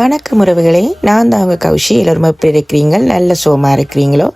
வணக்கம் உறவுகளே. நான் தான் அவங்க கௌஷி. எல்லோரும் எப்படி இருக்கிறீங்க? நல்ல சோமாக இருக்கிறீங்களோ?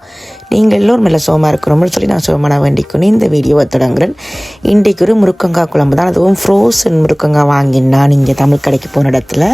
நீங்கள் எல்லோரும் நல்ல சோமாக இருக்கிறோம்னு சொல்லி நான் சோமான வேண்டிக்கணும் இந்த வீடியோவை தொடங்குறேன். இன்றைக்கு ஒரு முருக்கங்காய் குழம்பு தான். அதுவும் ஃப்ரோசன் முருக்கங்காய் வாங்கினான் இங்கே தமிழ் கடைக்கு போன இடத்துல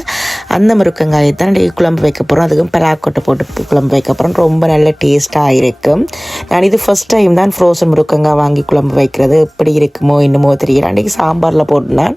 அந்த முருக்கங்காயை தான் இன்றைக்கு குழம்பு வைக்க போகிறோம் அதுவும் பலாக்கொட்டை போட்டு குழம்பு வைக்க போகிறோம் ரொம்ப நல்ல டேஸ்ட்டாக இருக்கும் நான் இது ஃபஸ்ட் டைம் தான் ஃப்ரோசன் முருக்கங்காய் வாங்கி குழம்பு வைக்கிறது. எப்படி இருக்குமோ என்னமோ தெரியல. அன்றைக்கி சாம்பாரில் போட்டுனான்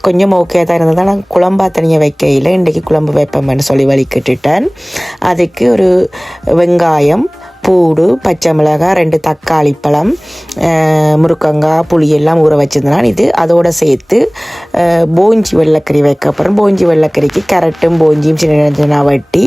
கொஞ்சம் ஓகே தான் இருந்தது. நான் குழம்பா தனியாக வைக்கையில் இன்றைக்கி குழம்பு வைப்பேன் சொல்லி வலிக்கிட்டுட்டேன் அதுக்கு ஒரு வெங்காயம் பூடு பச்சை மிளகாய் ரெண்டு தக்காளி பழம் முருக்கங்காய் புளி எல்லாம் ஊற வச்சிருந்தேன் இது அதோடு சேர்த்து போஞ்சி வெள்ளக்கறி வைக்க அப்புறம் போஞ்சி வெள்ளக்கறிக்கு கேரட்டும் போஞ்சியும் சின்ன சின்ன வெட்டி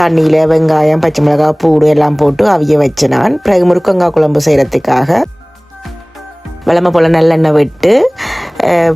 தண்ணியில் வெங்காயம் பச்சை மிளகாய் பூடு எல்லாம் போட்டு அவிய வச்சு நான் பிறகு முருக்கங்காய் குழம்பு செய்கிறதுக்காக விளம்ப போல் நல்லெண்ணெய் விட்டு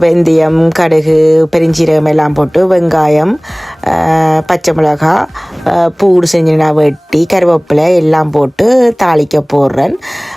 வெந்தயம் கடுகு பெருஞ்சீரகம் எல்லாம் போட்டு வெங்காயம் பச்சை மிளகாய் பூடு செஞ்சு நான் வெட்டி கருவேப்பிலை எல்லாம் போட்டு தாளிக்க போடுறேன்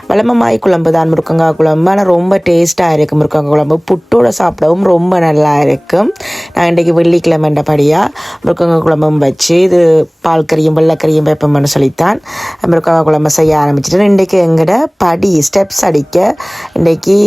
வளமமாய் குழம்பு தான் முருக்கங்காய் குழம்பு ஆனால் ரொம்ப டேஸ்ட்டாக இருக்கும் முருக்கங்காய் குழம்பு புட்டோட சாப்பிடவும் ரொம்ப நல்லா இருக்கும் நான் இன்றைக்கு வெள்ளிக்கிழமைன்றபடியாக முருக்கங்காய் குழம்பும் வச்சு இது பால் கறியும் வெள்ளைக்கறியும் வைப்போம்னு சொல்லித்தான் முருக்கங்காய் குழம்பு செய்ய ஆரம்பிச்சிட்டேன் இன்றைக்கு எங்கட படி ஸ்டெப்ஸ் அடிக்க இன்றைக்கி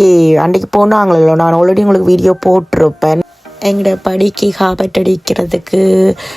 அன்றைக்கு போனாங்களோ நான் ஆல்ரெடி உங்களுக்கு வீடியோ போட்டிருப்பேன் எங்கள்கிட்ட படிக்கு ஹாபட் அடிக்கிறதுக்கு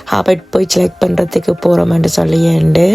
ஹாபட் போய் செலக்ட் பண்ணுறதுக்கு போகிறோம்னு சொல்லியேண்டு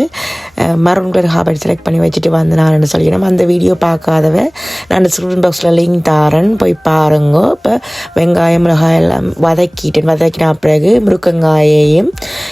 மரூன் கலர் ஹாபட் செலக்ட் பண்ணி வச்சுட்டு வந்தனான்னு நான் சொல்லிடணும் அந்த வீடியோ பார்க்காதவ நான் டிஸ்கிரிப்ஷன் பாக்ஸில் லிங்க் தாரேன் போய் பாருங்க. இப்போ வெங்காயம் மிளகாய் எல்லாம் வதக்கிட்டேன். வதக்கின பிறகு முருக்கங்காயையும்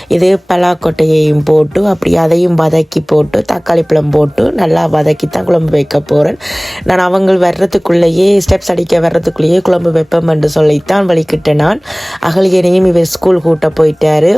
இது பலாக்கொட்டையையும் போட்டு அப்படி அதையும் வதக்கி போட்டு தக்காளி பழம் போட்டு நல்லா வதக்கி தான் குழம்பு வைக்க போகிறேன் நான் அவங்க வர்றதுக்குள்ளேயே ஸ்டெப்ஸ் அடிக்க வர்றதுக்குள்ளேயே குழம்பு வைப்பேன் என்று சொல்லித்தான் வலிக்கிட்டேன் நான் அகலியனையும் இவர் ஸ்கூல் கூட்ட போயிட்டாரு.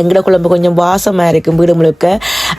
எங்கட குழம்பு கொஞ்சம் வாசமாக இருக்கும் வீடு முழுக்க.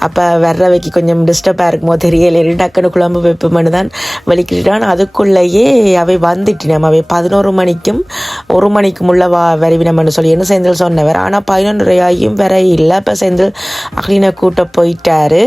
அப்போ வர்றவைக்கு கொஞ்சம் டிஸ்டர்பாக இருக்குமோ தெரியல. டக்குனு குழம்பு வைப்போம்னு தான் வலிக்கிட்டான். அதுக்குள்ளேயே அவை வந்துட்டினம் அவை பதினோரு மணிக்கும் ஒரு மணிக்கும் உள்ள வா வரைவினம்னு சொல்லி என்ன செந்தில் சொன்னவர். ஆனால் பதினொன்றரை ஆகியும் வர இல்லை. இப்போ செந்தில் அகிலினை கூட்ட போயிட்டாரு.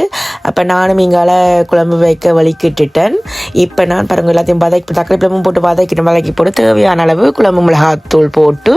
அப்போ நானும் இங்கால குழம்பு வைக்க வலிக்கிட்டுட்டேன். இப்போ நான் பாருங்கள் எல்லாத்தையும் வதக்கி தக்காளி பழமும் போட்டு வதக்கிட்டு வதக்கி போட்டு தேவையான அளவு குழம்பு மிளகாத்தூள் போட்டு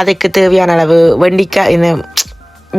அதுக்கு தேவையான அளவு வெண்டிக்காய் இந்த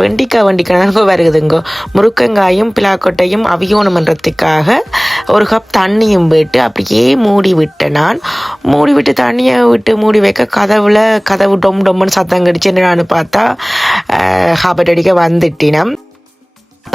வெண்டிக்காய் வெண்டிக்காய் வருகுதுங்கோ முருக்கங்காயும் பிலாக்கொட்டையும் அவியோணுமன்றதுக்காக ஒரு கப் தண்ணியும் விட்டு அப்படியே மூடி விட்டேன் நான். மூடி விட்டு தண்ணியை விட்டு மூடி வைக்க கதவுல கதவு டொம் டொம்னு சத்தம் கடிச்சுன்னு நான் பார்த்தா ஹாபட் அடிக்க வந்துட்டினம்.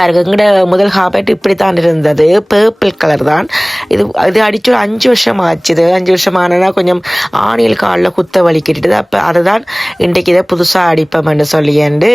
பாருங்க எங்கட முதல் ஹாபட் இப்படி தான் இருந்தது. பர்பிள் கலர் தான். இது இது அடிச்சு ஒரு அஞ்சு வருஷம் ஆச்சுது அஞ்சு வருஷம் ஆனனா கொஞ்சம் ஆணியல் காலில் குத்த வலிக்கிட்டுது. அப்போ அதை தான் இன்றைக்கு இதை புதுசாக அடிப்போம்னு சொல்லியேண்டு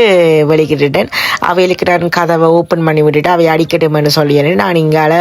வலிக்கிட்டுட்டேன் அவைகளுக்கு நான் கதவை ஓப்பன் பண்ணி விட்டுட்டு அவை அடிக்கட்டும்னு சொல்லியேன்னு நான் இங்கால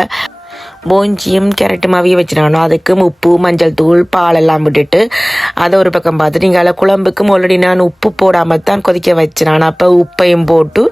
போஞ்சியும் கேரட்டும் அவிய வச்சிடணும் அதுக்கு உப்பு மஞ்சள் தூள் பால் எல்லாம் விட்டுட்டு அதை ஒரு பக்கம் பார்த்துட்டு இங்கே குழம்புக்கும் ஆல்ரெடி நான் உப்பு போடாமல் தான் கொதிக்க வச்சினான் அப்போ உப்பையும் போட்டு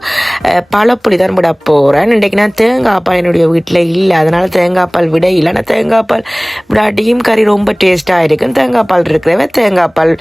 பழப்புளி தான் விட போகிறேன் இன்றைக்கு நான் தேங்காய் பால் என்னுடைய வீட்டில் இல்லை. அதனால் தேங்காய் பால் விட இல்லை. ஆனால் தேங்காய் பால் விடாட்டியும் கறி ரொம்ப டேஸ்ட்டாக இருக்கும். தேங்காய் பால் இருக்கிறவ தேங்காய் பால்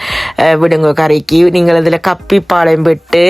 விடுங்க கறிக்கு. நீங்கள் அதில் கப்பி பாலம் விட்டு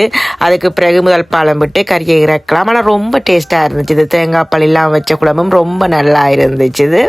அதுக்கு பிறகு முதல் பாலம் விட்டு கறியை இறக்கலாம். ஆனால் ரொம்ப டேஸ்ட்டாக இருந்துச்சு. இது தேங்காய் பால் இல்லாமல் வச்ச குழம்பும் ரொம்ப நல்லா இருந்துச்சு. இது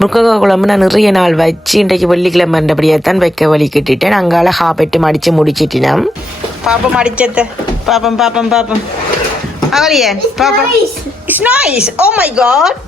முருங்கக்காய் குழம்பு நான் நிறைய நாள் வச்சு இன்றைக்கு வெள்ளிக்கிழமை என்றபடியே தான் வைக்க வழி கட்டிட்டேன். அங்கால ஹாபெட்டு மடித்து முடிச்சிட்டினோம். பாப்பம் அடிச்சத பாப்பம் பாப்பம் பாப்பம். அவளியே பாப்பம். It's nice oh my god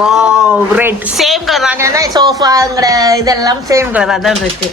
wow red same colour தான் சோஃபாங்கிற இதெல்லாம் சேம் கலராக தான் இருக்கு.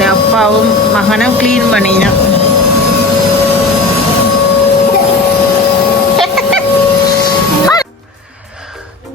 அவனுடைய அப்பாவும் மகனும் க்ளீன் பண்ணினோம்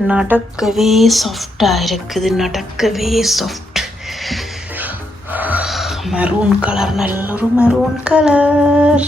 நடக்கவே சாஃப்டாக இருக்குது நடக்கவே சாஃப்ட் மெரூன் கலர் நல்ல ஒரு மெரூன் கலர்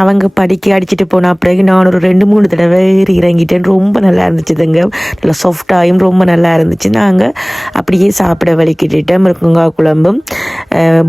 அவங்க படிக்க அடிச்சுட்டு போன பிறகு நான் ஒரு ரெண்டு மூணு தடவை இறங்கிட்டேன். ரொம்ப நல்லா இருந்துச்சுதுங்க. நல்லா சாஃப்டாயும் ரொம்ப நல்லா இருந்துச்சு. நாங்கள் அப்படியே சாப்பிட வலிக்கிட்டுட்டேன் முருங்கங்காய் குழம்பும்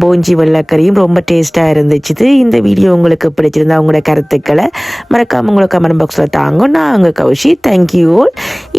போஞ்சி வெள்ளைக்கறியும் ரொம்ப டேஸ்ட்டாக இருந்துச்சுது. இந்த வீடியோ உங்களுக்கு பிடிச்சிருந்தா அவங்களோட கருத்துக்களை மறக்காம உங்களை கமெண்ட் பாக்ஸில் தாங்க. நான் அங்கே கௌஷி தேங்க்யூ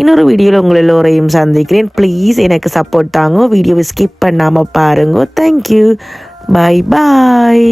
இன்னொரு வீடியோவில் உங்களை எல்லோரையும் சந்திக்கிறேன். ப்ளீஸ் எனக்கு சப்போர்ட் தாங்க. வீடியோவை ஸ்கிப் பண்ணாமல் பாருங்க. தேங்க்யூ பாய் பாய்